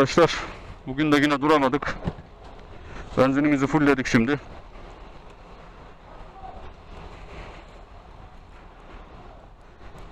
Arkadaşlar. Bugün de yine duramadık. Benzinimizi fullledik şimdi.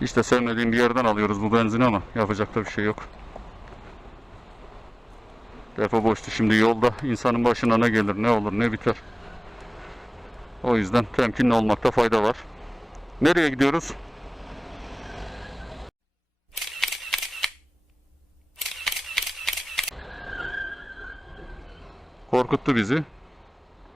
Hiç de sevmediğim bir yerden alıyoruz bu benzini ama yapacak da bir şey yok. Depo boştu şimdi yolda insanın başına ne gelir ne olur ne biter. O yüzden temkinli olmakta fayda var. Nereye gidiyoruz? Korkuttu bizi.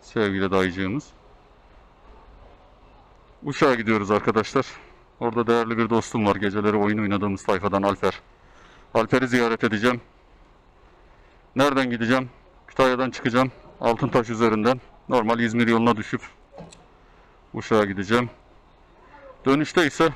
Sevgili dayıcığımız. Uşak'a gidiyoruz arkadaşlar. Orada değerli bir dostum var. Geceleri oyun oynadığımız tayfadan Alper. Alper'i ziyaret edeceğim. Nereden gideceğim? Kütahya'dan çıkacağım. Altıntaş üzerinden. Normal İzmir yoluna düşüp Uşak'a gideceğim. Dönüşte ise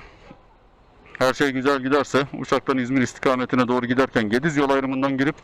her şey güzel giderse Uşak'tan İzmir istikametine doğru giderken Gediz yol ayrımından girip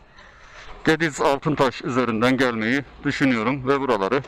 Gediz Altıntaş üzerinden gelmeyi düşünüyorum ve buraları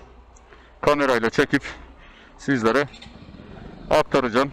kamerayla çekip sizlere aktaracağım.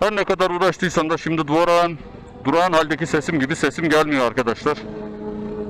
Her ne kadar uğraştıysam da şimdi durağan, durağan haldeki sesim gibi sesim gelmiyor arkadaşlar.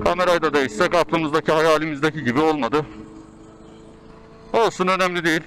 Kamerayı da değişsek aklımızdaki hayalimizdeki gibi olmadı. Olsun önemli değil.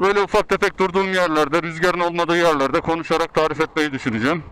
Böyle ufak tefek durduğum yerlerde, rüzgarın olmadığı yerlerde konuşarak tarif etmeyi düşüneceğim.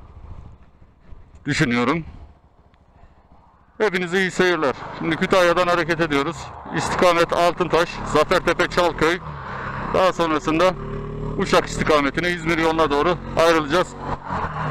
Düşünüyorum. Hepinize iyi seyirler. Şimdi Kütahya'dan hareket ediyoruz. İstikamet Altıntaş, Zafertepe Çalköy. Daha sonrasında Uşak istikametine İzmir yoluna doğru ayrılacağız.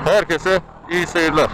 Herkese iyi seyirler.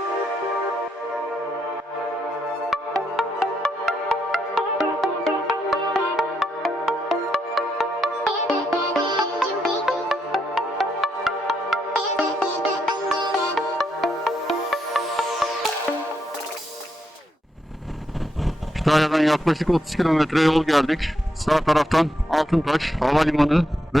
Kütahya'dan yaklaşık 30 kilometre yol geldik. Sağ taraftan Altıntaş Havalimanı ve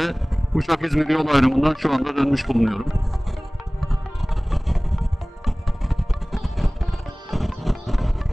Uşak İzmir yol ayrımından şu anda dönmüş bulunuyorum.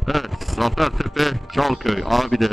Evet, Zafertepe, Çalköy, Abide.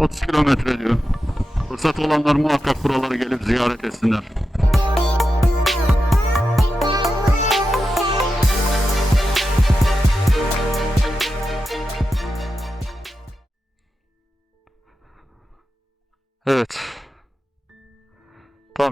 30 kilometre diyor. Fırsat olanlar muhakkak buraları gelip ziyaret etsinler.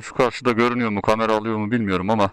Şu karşıda görünüyor mu, kamera alıyor mu bilmiyorum ama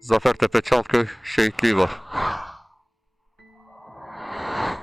Zafertepe Çalköy şehitliği var.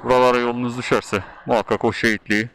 Buralara yolunuz düşerse muhakkak o şehitliği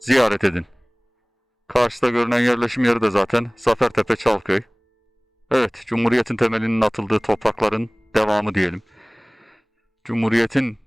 ziyaret edin. Karşıda görünen yerleşim yeri de zaten Zafertepe Çalköy. Evet, Cumhuriyet'in temelinin atıldığı toprakların devamı diyelim. Cumhuriyet'in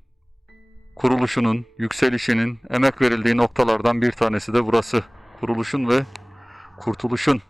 kuruluşunun, yükselişinin emek verildiği noktalardan bir tanesi de burası. Kuruluşun ve kurtuluşun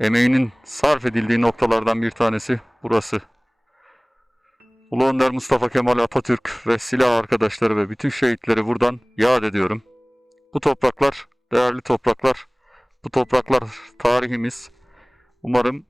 emeğinin sarf edildiği noktalardan bir tanesi burası. Ulu Önder Mustafa Kemal Atatürk ve silah arkadaşları ve bütün şehitleri buradan yad ediyorum. Bu topraklar, değerli topraklar, bu topraklar tarihimiz. Umarım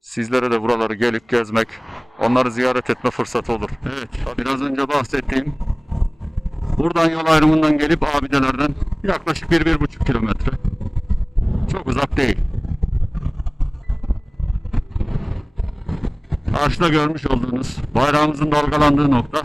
sizlere de buraları gelip gezmek, onları ziyaret etme fırsatı olur. Evet, biraz önce bahsettiğim buradan yol ayrımından gelip abidelerden yaklaşık 1-1,5 kilometre. Çok uzak değil. Karşıda görmüş olduğunuz bayrağımızın dalgalandığı nokta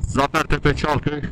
Zafertepe Çalköy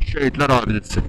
Şehitler Abidesi.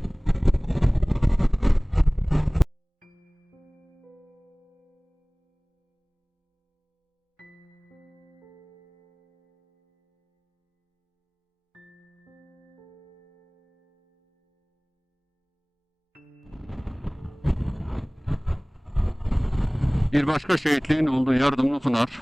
Bir başka şehitliğin olduğu Yardımlı Pınar.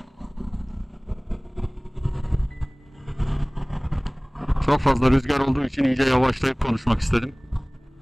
Çok fazla rüzgar olduğu için iyice yavaşlayıp konuşmak istedim.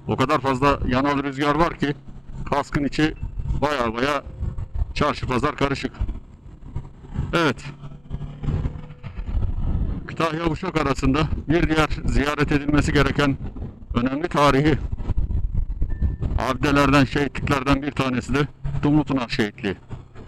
O kadar fazla yanal rüzgar var ki kaskın içi baya baya çarşı pazar karışık. Evet. Kütahya Uşak arasında bir diğer ziyaret edilmesi gereken önemli tarihi abdelerden, şehitliklerden bir tanesi de Dumlupınar Şehitliği.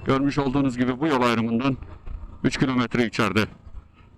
Görmüş olduğunuz gibi bu yol ayrımından 3 kilometre içeride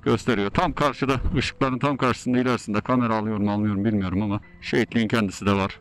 gösteriyor. Tam karşıda, ışıkların tam karşısında ilerisinde kamera alıyorum almıyorum bilmiyorum ama şehitliğin kendisi de var.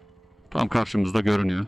Tam karşımızda görünüyor.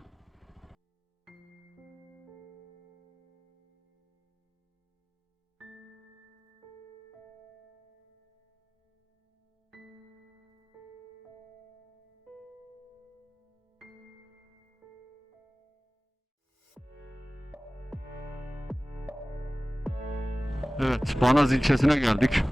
Banaz ilçesine geldik.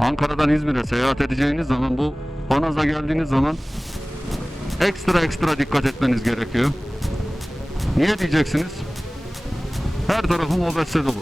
Ankara'dan İzmir'e seyahat edeceğiniz zaman bu Banaz'a geldiğiniz zaman ekstra ekstra dikkat etmeniz gerekiyor. Niye diyeceksiniz? Her tarafı mobese dolu.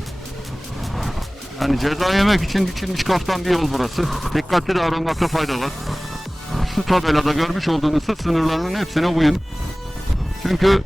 Yani ceza yemek için biçilmiş kaftan bir yol burası. Dikkatli davranmakta fayda var. Şu tabelada görmüş olduğunuz hız sınırlarının hepsine uyun. Çünkü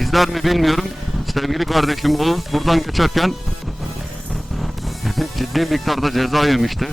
izler mi bilmiyorum. Sevgili kardeşim Oğuz buradan geçerken ciddi miktarda ceza yemişti.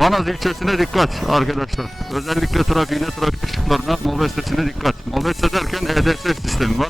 Banaz ilçesine dikkat arkadaşlar. Özellikle trafiğine, trafik ışıklarına, mobesesine dikkat. Mobese derken EDS sistemi var.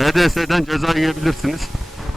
EDS'den ceza yiyebilirsiniz.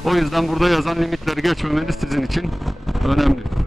O yüzden burada yazan limitleri geçmemeniz sizin için önemli.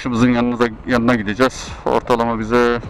Arkadaşımızın yanına yanına gideceğiz. Ortalama bize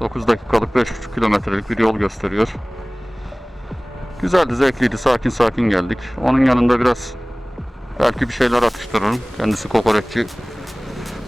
9 dakikalık 5,5 kilometrelik bir yol gösteriyor. Güzeldi, zevkliydi, sakin sakin geldik. Onun yanında biraz belki bir şeyler atıştırırım. Kendisi kokoreççi.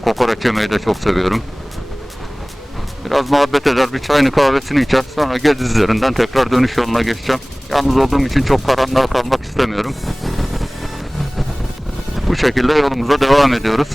Kokoreç yemeyi de çok seviyorum. Biraz muhabbet eder, bir çayını kahvesini içer. Sonra gezi üzerinden tekrar dönüş yoluna geçeceğim. Yalnız olduğum için çok karanlığa kalmak istemiyorum. Bu şekilde yolumuza devam ediyoruz.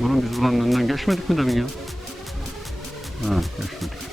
Bunun biz buranın önünden geçmedik mi demin ya? Ha geçmedik.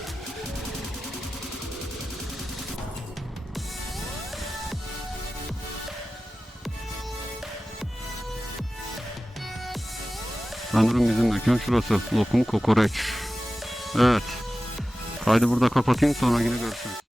Sanırım bizim mekan şurası. Lokum kokoreç. Evet. Kaydı burada kapatayım sonra yine görüşürüz.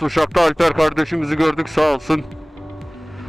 Evet Uşak'ta Alper kardeşimizi gördük sağ olsun.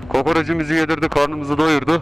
Kokorecimizi yedirdi, karnımızı doyurdu.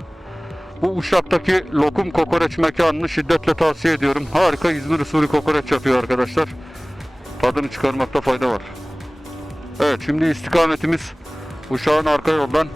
Bu Uşak'taki lokum kokoreç mekanını şiddetle tavsiye ediyorum. Harika İzmir usulü kokoreç yapıyor arkadaşlar. Tadını çıkarmakta fayda var. Evet şimdi istikametimiz Uşak'ın arka yoldan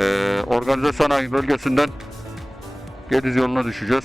eee organize sanayi bölgesinden Gediz yoluna düşeceğiz.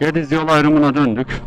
Gediz yol ayrımına döndük.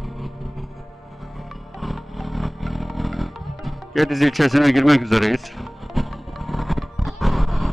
Gediz ilçesine girmek üzereyiz.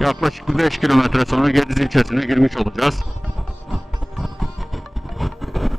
Yaklaşık 5 kilometre sonra Gediz ilçesine girmiş olacağız.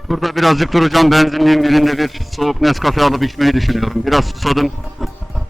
Burada birazcık duracağım. Benzinliğin birinde bir soğuk Nescafe alıp içmeyi düşünüyorum. Biraz susadım.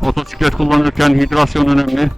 Motosiklet kullanırken hidrasyon önemli.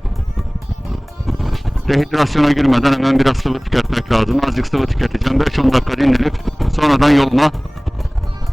Dehidrasyona girmeden hemen biraz sıvı tüketmek lazım. Azıcık sıvı tüketeceğim. 5-10 dakika dinlenip sonradan yoluma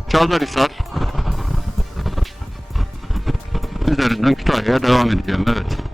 Çavdarhisar üzerinden Kütahya'ya devam edeceğim. Evet.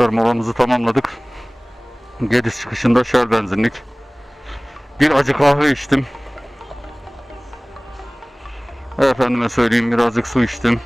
Arkadaşlar molamızı tamamladık. Gediz çıkışında Shell benzinlik. Bir acı kahve içtim. Efendime söyleyeyim birazcık su içtim.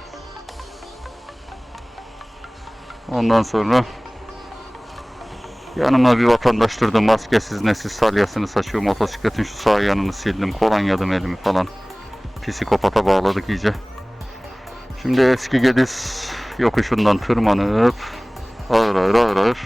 Ondan sonra yanıma bir vatandaş durdu maskesiz nesiz salyasını saçıyor motosikletin şu sağ yanını sildim kolonyadım elimi falan psikopata bağladık iyice şimdi eski Gediz yokuşundan tırmanıp ağır ağır ağır ağır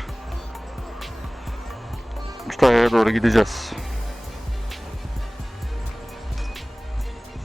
Kütahya'ya doğru gideceğiz.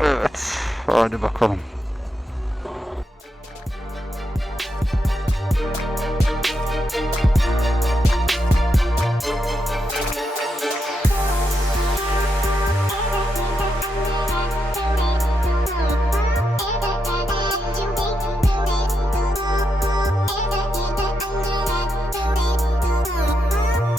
Evet hadi bakalım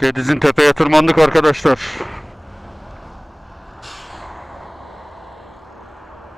Gediz'in tepeye tırmandık arkadaşlar.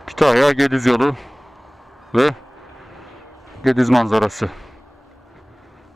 Kütahya Gediz yolu ve Gediz manzarası.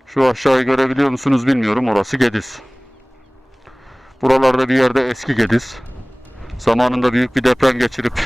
Şu aşağıyı görebiliyor musunuz bilmiyorum. Orası Gediz. Buralarda bir yerde eski Gediz. Zamanında büyük bir deprem geçirip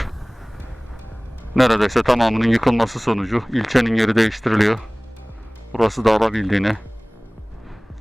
neredeyse tamamının yıkılması sonucu ilçenin yeri değiştiriliyor. Burası da alabildiğine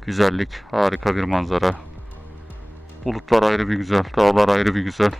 Güzellik, harika bir manzara. Bulutlar ayrı bir güzel, dağlar ayrı bir güzel.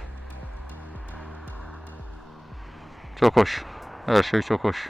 Çok hoş. Her şey çok hoş.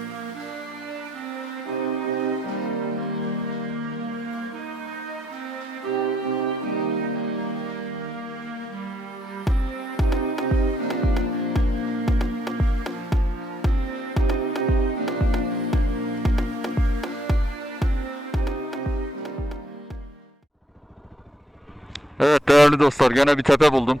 Evet değerli dostlar gene bir tepe buldum.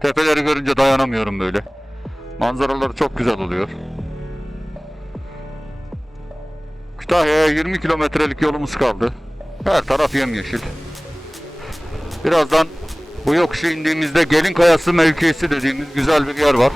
Tepeleri görünce dayanamıyorum böyle. Manzaraları çok güzel oluyor. Kütahya'ya 20 kilometrelik yolumuz kaldı. Her taraf yemyeşil. Birazdan bu yokuşu indiğimizde Gelin Kayası mevkisi dediğimiz güzel bir yer var.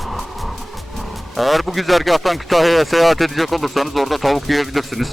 Eğer bu güzergahtan Kütahya'ya seyahat edecek olursanız orada tavuk yiyebilirsiniz.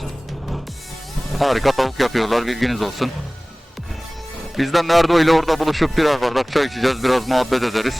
Harika tavuk yapıyorlar bilginiz olsun. Bizden Nerdo ile orada buluşup birer bardak çay içeceğiz biraz muhabbet ederiz.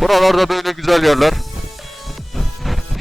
Buralarda böyle güzel yerler.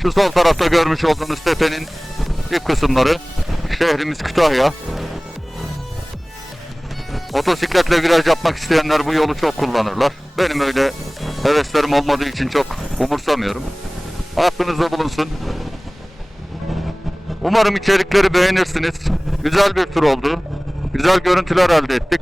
Şu sol tarafta görmüş olduğunuz tepenin dip kısımları. Şehrimiz Kütahya. Motosikletle viraj yapmak isteyenler bu yolu çok kullanırlar. Benim öyle heveslerim olmadığı için çok umursamıyorum. Aklınızda bulunsun. Umarım içerikleri beğenirsiniz. Güzel bir tur oldu. Güzel görüntüler elde ettik.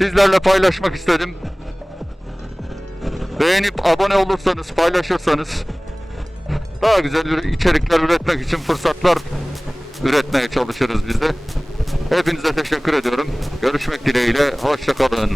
Sizlerle paylaşmak istedim. Beğenip abone olursanız, paylaşırsanız daha güzel içerikler üretmek için fırsatlar üretmeye çalışırız biz de. Hepinize teşekkür ediyorum. Görüşmek dileğiyle. Hoşçakalın.